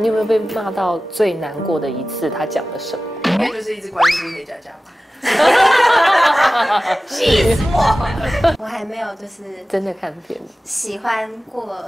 你有没有被骂到最难过的一次？他讲了什么？应该就是一直关心雷佳佳吧。气死我！我还没有就是真的看片子，喜欢过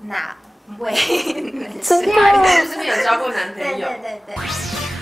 哪位男真生？的你是不是有交过男朋友？对对对。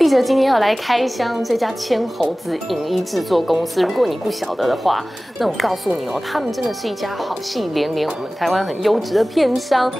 碧哲今天要来开箱这家千猴子影音制作公司。如果你不晓得的话，那我告诉你哦，他们真的是一家好戏连连，我们台湾很优质的片商，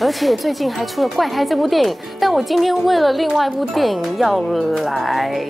而且最近还出了《怪胎》这部电影。但我今天为了另外一部电影要来，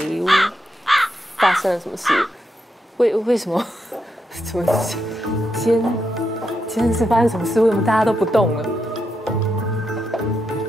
发生了什么事？为为什么？怎么？今天今天是发生什么事？为什么大家都不动了？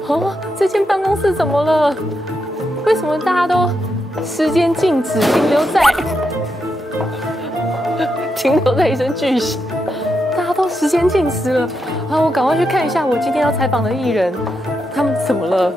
哦，这间办公室怎么了？为什么大家都时间静止，停留在停留在一声巨响？大家都时间静止了啊！我赶快去看一下我今天要采访的艺人，他们怎么了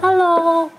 ？Hello，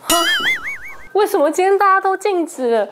哈，为什么今天大家都静止了？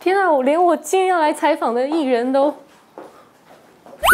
天啊，我连我今天要来采访的艺人都，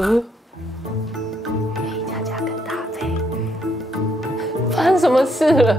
嗯。生什么事了？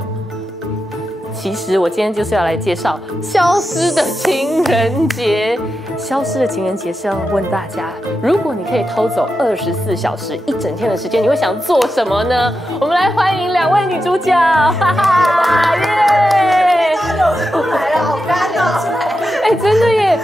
其实我今天就是要来介绍《消失的情人节》。《消失的情人节》是要问大家，如果你可以偷走二十四小时、一整天的时间，你会想做什么呢？我们来欢迎两位女主角，哈哈，耶！出来了，好干哦！出来。哎，真的耶，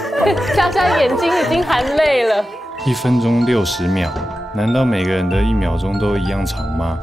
佳佳眼睛已经含泪了。一分钟六十秒，难道每个人的一秒钟都一样长吗？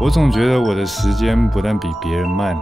我总觉得我的时间不但比别人慢，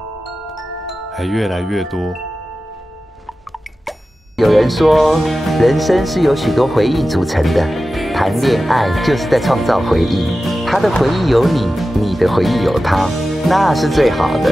还越来越多。有人说，人生是由许多回忆组成的，谈恋爱就是在创造回忆。他的回忆有你，你的回忆有他，那是最好的。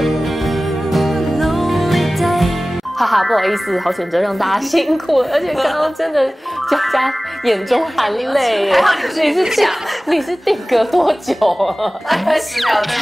哈哈，不好意思，好选择让大家辛苦了，而且刚刚真的佳佳眼中含泪耶还好你是你是定你是讲你是定格多久啊？大概十秒钟。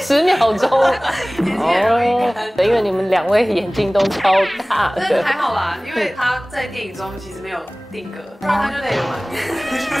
十秒钟哦，因为你们两位眼睛都超大但是的，还好啦，因为他在电影中其实没有定格，不然他就累了嘛。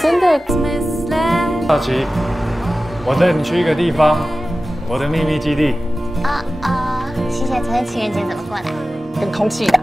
真的好奇，我带你去一个地方，我的秘密基地。啊啊！谢谢。昨天情人节怎么过的？跟空气的。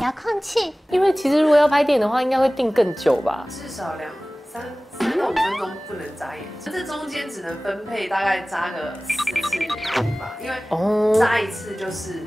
遥控器。因为其实如果要拍电影的话，应该会定更久吧？至少两三三到五分钟不能眨眼睛，这中间只能分配大概眨个四次眼睛吧，因为哦，眨一次就是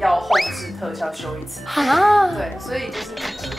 要后置特效修一次。哈，对，所以就是感情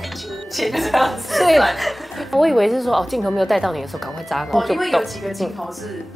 感情钱就这样子。对我以为是说哦，镜头没有带到你的时候，赶快扎，然后哦，就因为有动几个镜头是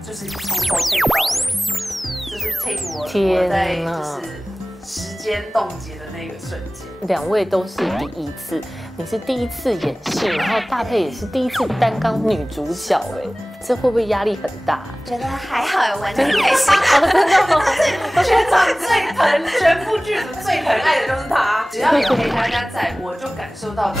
就是从头 take 到尾，就是 take 我天我在就是时间冻结的那个瞬间。两位都是第一次，你是第一次演戏，然后大佩也是第一次担纲女主角，哎，这会不会压力很大？觉得还好，玩的很开心。全场最疼，全部剧组最疼爱的就是他。只要有陪大家在，我就感受到职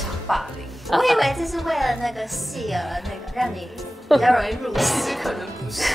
场霸凌。我以为这是为了那个戏而那个让你比较容易入其戏。实可能不是，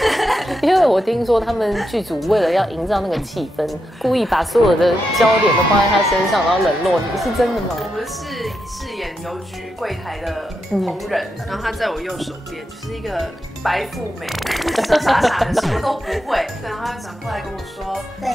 因为我听说他们剧组为了要营造那个气氛，故意把所有的焦点都放在他身上，然后冷落你，是真的吗？我们是饰演邮局柜台的同仁，然后他在我右手边，就是一个白富美，傻傻的，什么都不会。然后他转过来跟我说，对，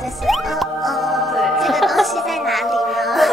就是哦哦，对这个东西在哪里呢？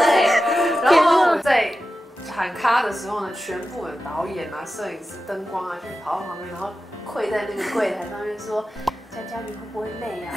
喊卡的时候呢，全部的导演啊、摄影师、灯光啊，就跑到旁边，然后跪在那个柜台上面说：“佳佳，你会不会累啊？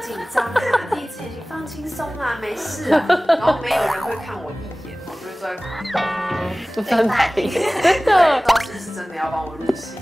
紧张啊？第一次演戏，放轻松啊，没事啊。”然后没有人会看我一眼，我就会坐在旁边。翻白眼，真对，的。当时是真的要帮我入戏。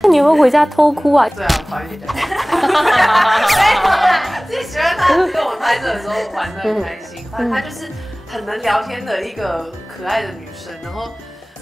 那你有没有回家偷哭啊？对啊，我讨厌你的。没有啦，自己觉得他跟我拍摄的时候玩的很开心，反正她就是很能聊天的一个可爱的女生。然后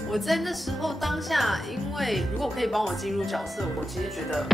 我在那时候当下，因为如果可以帮我进入角色，我其实觉得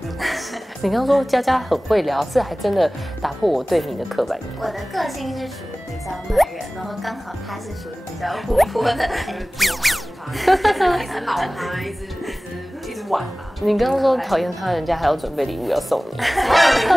没有关系。你刚刚说佳佳很会聊，这还真的打破我对你的刻板印象。我的个性是属于比较慢人，然后刚好她是属于比较活泼的。一直挠他，一直一直玩啦。你刚刚说讨厌他，人家还要准备礼物要送你，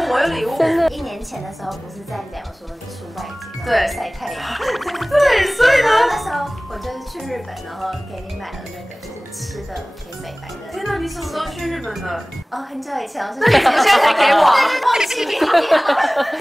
我有礼物，我有礼物，真的一年前的时候不是在聊说你出外景，对晒太阳。对，所以呢，那时候我就是去日本，然后给你买了那个就是吃的可以美白的。天哪，你什么时候去日本的？哦，很久以前我是 你现在才给我 忘记给你了。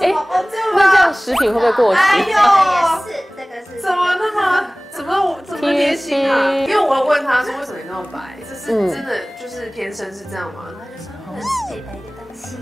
哎，那这样食品会不会过期？哎这个也呦，是，这个是怎么那么怎么怎么贴心啊？因为我有问他说为什么你那么白，这是嗯真的就是天生是这样吗？他就说很是美白的东西。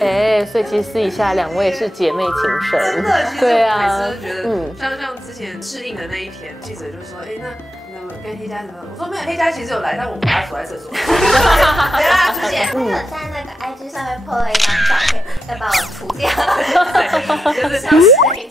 哎，所以其实私底下两位是姐妹情深，真的，其实对我每啊次都觉得，嗯像像之前适应的那一天，记者就说，哎，那那跟黑佳怎么样？我说没有，黑佳其实有来，但我把他锁在厕所，不要让他出现。我有在那个 IG 上面 po 了一张照片，要把我涂掉，就是。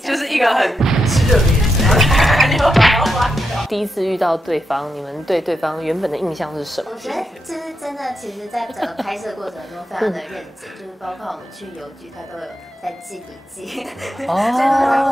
就是一个很湿热的 I know. 第一次遇到对方，你们对对方原本的印象是什么？我觉得这是真的，其实在整个拍摄过程中非常的认真，就是包括我们去邮局，他都有在记笔记，所以我就说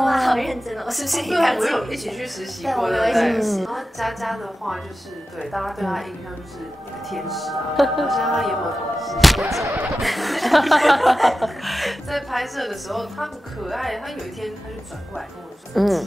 哇，好认真哦，我是不是应对，我有一起去实习对，过，的对不对有一起？实习。然后佳佳的话就是，对大家对她的印象就是一个天使啊，好像她演我同事。在拍摄的时候，她很可爱。她有一天，她就转过来跟我说：“嗯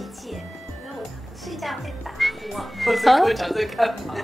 睡觉会打呼啊。我是跟我讲这干嘛？”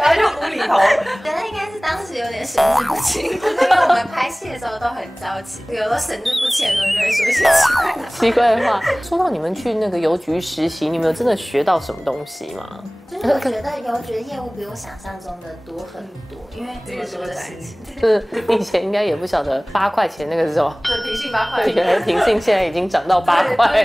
然后就无厘头。觉得应该是当时有点神志不清，因为我们拍戏的时候都很着急，有的神志奇怪的。奇怪的话，说到你们去那个邮局实习，你们有真的学到什么东西吗？就是我觉得邮局的业务比我想象中的多很多，因为这么多的事情。就是你以前应该也不晓得八块钱那个是什么，对，平信八块。原来平信现在已经涨到八块。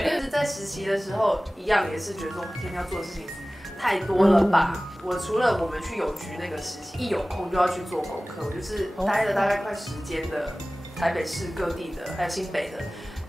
对就是在实习的时候，一样也是觉得说今天要做的事情太多了吧。我除了我们去邮局那个实习，一有空就要去做功课，我就是待了大概快时间的台北市各地的，还有新北的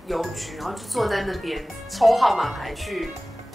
邮局，然后就坐在那边抽号码牌去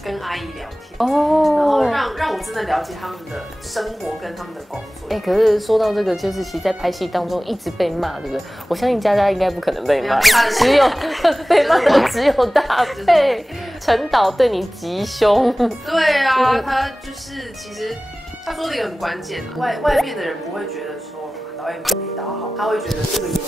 跟阿姨聊天哦。然后哦，让让我真的了解他们的生活跟他们的工作。哎、可是说到这个，就是其实，在拍戏当中一直被骂，对不对？我相信佳佳应该不可能被骂，只有 被骂的只有大佩，陈导对你极凶。对啊，他就是其实他说的一个很关键啊，外外面的人不会觉得说啊导演没导好，他会觉得这个演员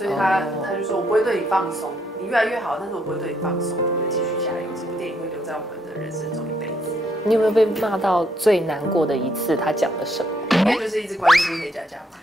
所以他哦他就说我不会对你放松，你越来越好，但是我不会对你放松，我会继续加油，这部电影会留在我们的人生中一辈子。你有没有被骂到最难过的一次？他讲了什么？应该就是一直关心黑佳佳吧。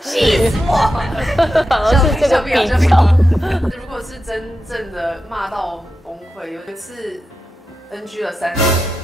气死我！反而是这个比较。如果是真正的骂到崩溃，有一次 NG 了三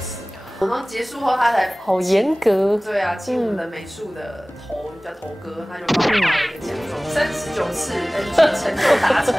次，然后结束后他才好严格，对啊，请我们的美术的头叫头哥，他就帮我发了一个奖状，三十九次 NG 成就达成，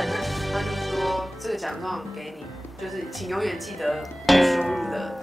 他就说这个奖状给你，就是请永远记得被羞辱的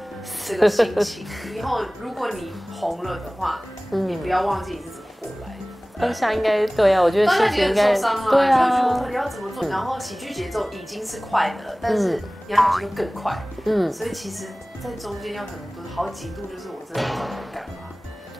这个心情。以后如果你红了的话，你不要忘记你是怎么过来的。当下应该对啊，我觉得当心然觉得很情应该受伤啊，对就觉得我啊到，底要怎么做？然后喜剧节奏已经是快的了，但是嗯杨小又更快，嗯所以其实在中间有很多好几度，就是我真的不知道该干嘛。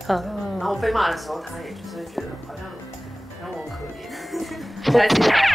然啊，后被骂的时候，他也就是会觉得好像好像我很可怜，还是还好。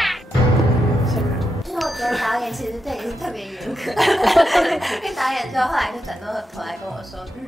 就是我觉得导演其实对你是特别严格，因为导演就后来就转过头来跟我说，嗯，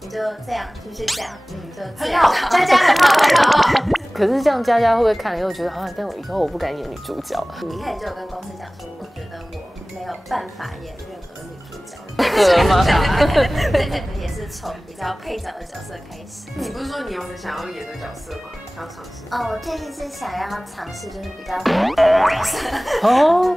你就这样，就是这样，嗯，就这样很好，佳佳很好，很好。可是这样佳佳会不会看了以后觉得，好像但我以后我不敢演女主角了，一开始就有跟公司讲说，我觉得我没有办法演任何女主角，对吗？对对对，也是从比较配角的角色开始。你不是说你有很想要演的角色吗？想要尝试？哦，我最近是想要尝试就是比较坏的角色，哦，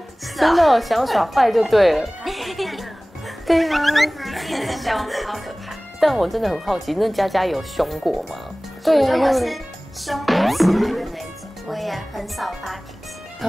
真的想要耍坏就对了，对啊。凶，好可怕。但我真的很好奇，那佳佳有凶过吗？我对啊觉得我是凶不吃的那种，我也很少发脾气。啊，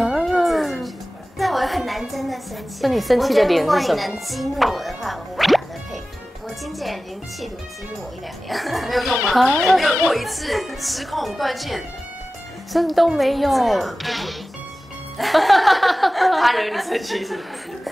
但我很难真的生气。那你生气的脸如果你能激怒我的话，我会非常的佩服。我经纪人已经企图激怒我一两年了。没有用吗？没有过一次失控断线？真的都没有。这样 他惹你生气是不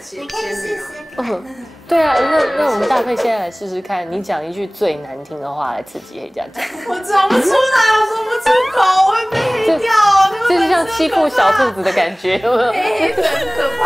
是？你可以试试看。嗯，对啊，那那我们大配现在来试试看，你讲一句最难听的话来刺激黑佳佳，我讲不出来，我说不出口，我会被黑掉。那个这就像欺负小兔子的感觉，有没有？黑很可怕。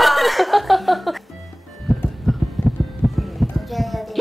我觉得有点，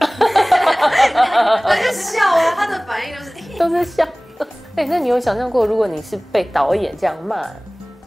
他就笑啊，他的反应就是都是笑。哎、那你有想象过，如果你是被导演这样骂，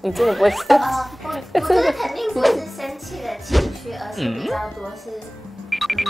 你真的不会生气？哦，我我觉得肯定不是生气的情绪，而是比较多是，嗯，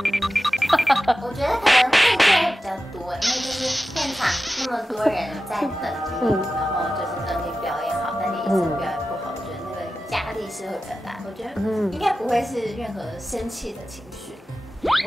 我觉得可能会会比较多，因为就是现场那么多人在等你，然后就是等你表演好，但你一直表演不好，我觉得那个压力是会比较大。我觉得应该不会是任何生气的情绪。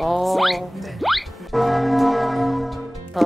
哦，对，哦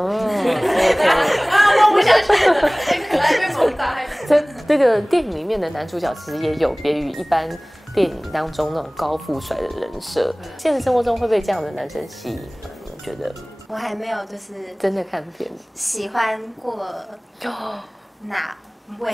下去了，太可爱被萌呆。这这个电影里面的男主角其实也有别于一般电影当中那种高富帅的人设，现实生活中会被这样的男生吸引吗？你觉得我还没有就是真的看片喜欢过 哪位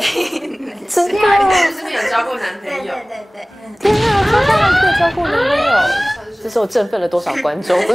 真？的你是不是有交过男朋友对？对对，嗯天啊，他当然可以交过男朋友，这时候振奋了多少观众？每个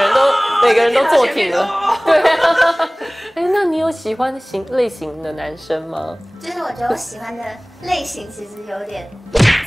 人都每个人都坐挺了。对。啊，哎，那你有喜欢型类型的男生吗？就是我觉得我喜欢的类型其实有点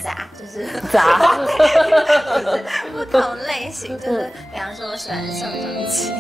杂，就是杂，就 是不同类型，就是比方说我喜欢宋仲基，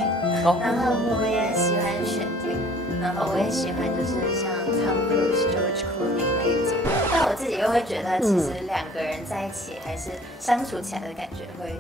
哦。然后我也喜欢选定，然后我也喜欢就是像 Tom Cruise、George Clooney 那一种。但我自己又会觉得，其实两个人在一起还是相处起来的感觉会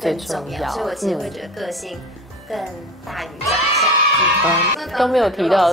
更重最重要要，所以我其实会觉得个性更大于长相。嗯都没有提到，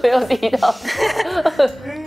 没有提到。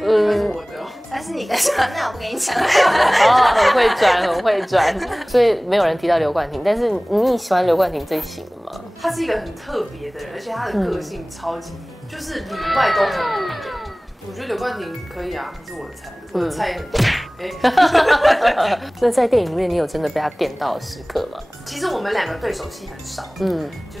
嗯，我的哦，但是你的说，那我不跟你讲。哦，很会转，很会转，所以没有人提到刘冠廷。但是你喜欢刘冠廷这一型的吗？他是一个很特别的人，而且他的个性超级，就是里外都很不一样。我觉得刘冠廷可以啊，他是我的菜，我的菜也很 哎。那在电影里面，你有真的被他电到的时刻吗？其实我们两个对手戏很少，嗯就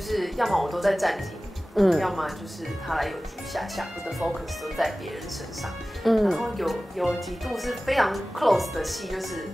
是要么我都在暂停，嗯要么就是他来有局下下，我的 focus 都在别人身上。嗯然后有有几度是非常 close 的戏，就是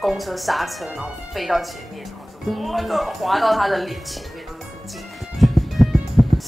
公车刹车，然后飞到前面，然后就滑到他的脸前面。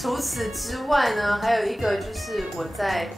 除此之外呢，还有一个就是我在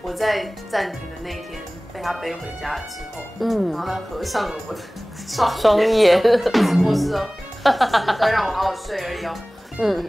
我在暂停的那一天被他背回家之后，嗯。然嗯，后他合上了我的 双双眼，不是哦，只是在让我好好睡而已哦。嗯，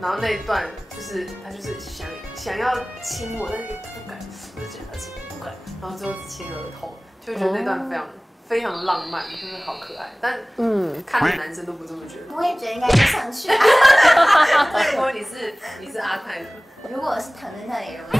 然后那一段就是他就是想想要亲我，但是又不敢，我就想要亲不敢，然后最后亲额头，就觉得那段非常、非常浪漫，就是好可爱。但嗯，看的男生都不这么觉得。我也觉得应该就上去啊。所以如果你是你是阿泰的，如果我是躺在那里，容易。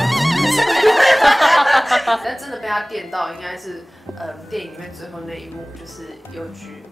但真的被他电到，应该是呃电影里面最后那一幕，就是邮局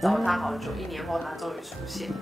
找他好久，一年后他终于出现了，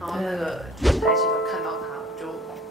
然后那个就是台戏都看到他，我就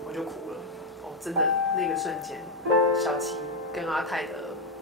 我就哭了。哦，真的那个瞬间，小琪跟阿泰的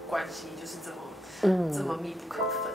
关系就是这么嗯这么密不可分，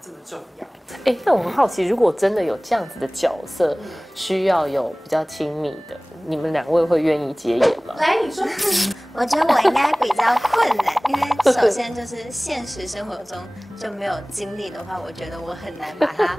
这么重要。哎、那我很好奇，如果真的有这样子的角色，需要有比较亲密的，你们两位会愿意接演吗？来，你说，我觉得我应该比较困难，因为首先就是现实生活中就没有经历的话，我觉得我很难把它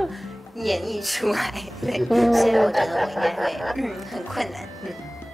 演绎出来。对，所以我觉得我应该会嗯很困难。嗯，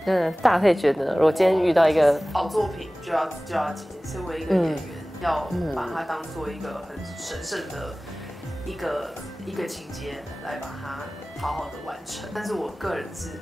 嗯，大佩觉得，如果今天遇到一个，好作品就要就要接，身为一个演员，要嗯把它当做一个很神圣的一个一个情节来把它好好的完成。但是我个人是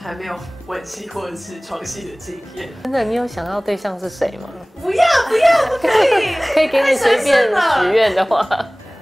还没有吻戏或者是床戏的经验。真的你有想要对象是谁吗？不要不要，不可以，可以给你随便许愿的话，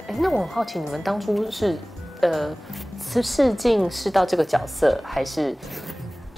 哎、那我很好奇，你们当初是呃是试镜试到这个角色，还是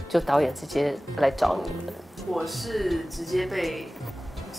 就导演直接来找你们？我是直接被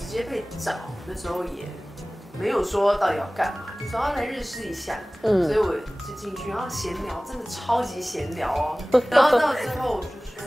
直接被找，那时候也没有说到底要干嘛，就说要来认识一下，嗯所以我就进去，然后闲聊，真的超级闲聊 哦。然后到最后我就说，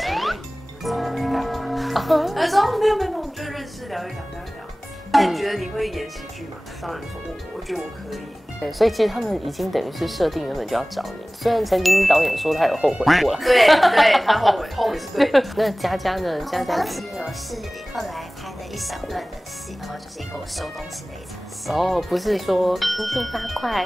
请问你找我来干嘛？他就说哦没有没有，没有我们就认识聊一聊聊一聊。那你觉得你会演喜剧吗？当然说我我觉得我可以。对，所以其实他们已经等于是设定原本就要找你，虽然曾经导演说他有后悔过了。对对，他后悔后悔是对的。那佳佳呢？佳佳我当时有是后来拍的一小段的戏，然后就是一个我收东西的一场戏。哦，不是说明星八块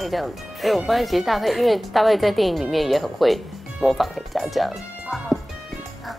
这样子。哎、我发现其实大卫，因为大卫在电影里面也很会模仿黑佳佳，哦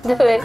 对不对？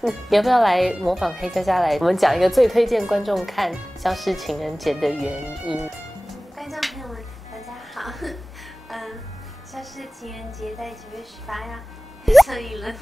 你 要不要来模仿黑佳佳来？我们讲一个最推荐观众看《消失情人节》的原因。观众朋友们，大家好。嗯，消失情人节在九月十八呀。上映了。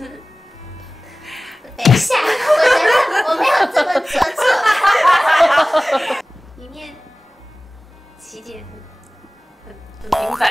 等一下，我没有这么做错。里面起点很很平凡，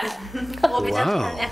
我比较漂亮。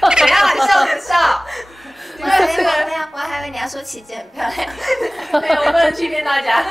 等一下，你笑笑？我还以为没有，我还以为你要说琪姐很漂亮。没有，我不能欺骗大家。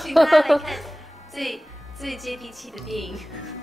请大家来看最最接地气的电影。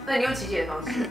那你用琪姐的方式。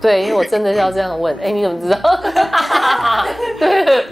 对，因为我真的要这样问。哎，你怎么知道？对。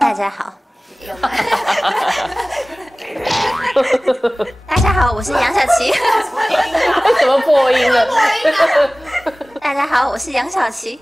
大家好。大家好，我是杨小琪。为什么破音了？大家好，我是杨小琪。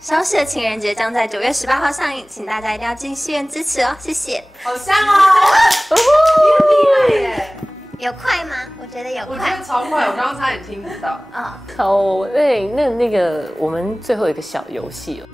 消失的情人节将在九月十八号上映，请大家一定要进戏院支持哦，谢谢。好香哦！厉害耶！有快吗？我觉得有我觉快得。超快，我刚刚差点听不到。啊、好，哎，那那个我们最后一个小游戏了。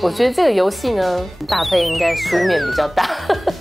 我觉得这个游戏呢，大飞应该输面比较大。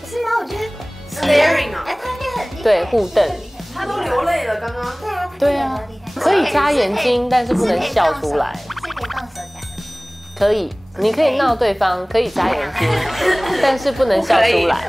是吗？我觉得 Staring 啊哎，他应该很厉害。对互瞪他都流泪了，刚刚。对啊，他对啊可以眨眼睛，但是不能笑出来。是可以放手脚的。可以，你可以闹对方，可以眨眼睛，但是不能笑出来。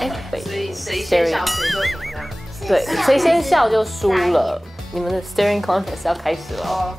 哎，对所以谁先笑谁就怎么样。对，谁先笑就输了。你们的 staring contest 要开始了。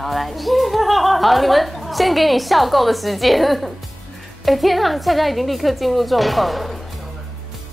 好，来，好，你们先给你笑够的时间。哎，天啊，恰恰已经立刻进入状况了，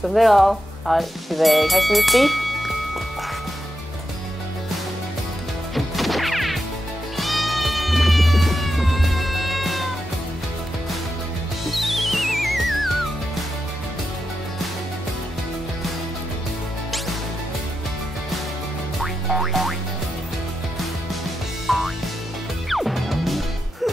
准备喽。好，预备，开始，B。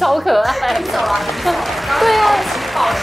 超可爱。走啊！对啊。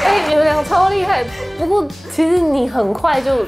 哎、你们俩超厉害。不过其实你很快就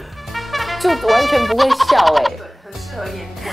就完全不会笑哎、对，很适合演鬼。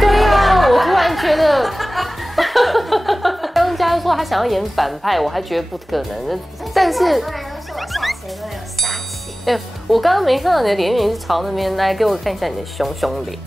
对啊，我突然觉得，刚刚佳佳说他想要演反派，我还觉得不可能。但是，很多人都说我下谁都有杀气。哎、我刚刚没看到你的脸，你是朝那边来，给我看一下你的凶凶脸。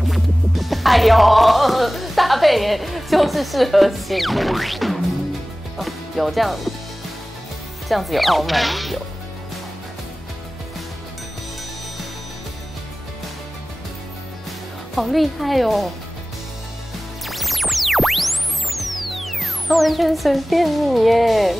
哎呦，大背脸就是适合喜剧。哦，有这样，这样子有傲慢，有。好厉害哦！他完全随便你耶，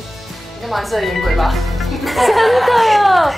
应该蛮适合演鬼吧？真的，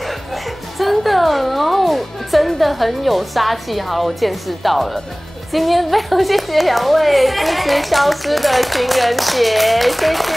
真的，然后真的很有杀气。好了，我见识到了。今天非常谢谢两位支持《消失的情人节》，谢谢，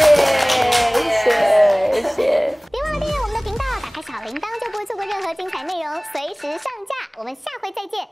谢谢，谢。别忘了订阅我们的频道，打开小铃铛就不会错过任何精彩内容，随时上架。我们下回再见，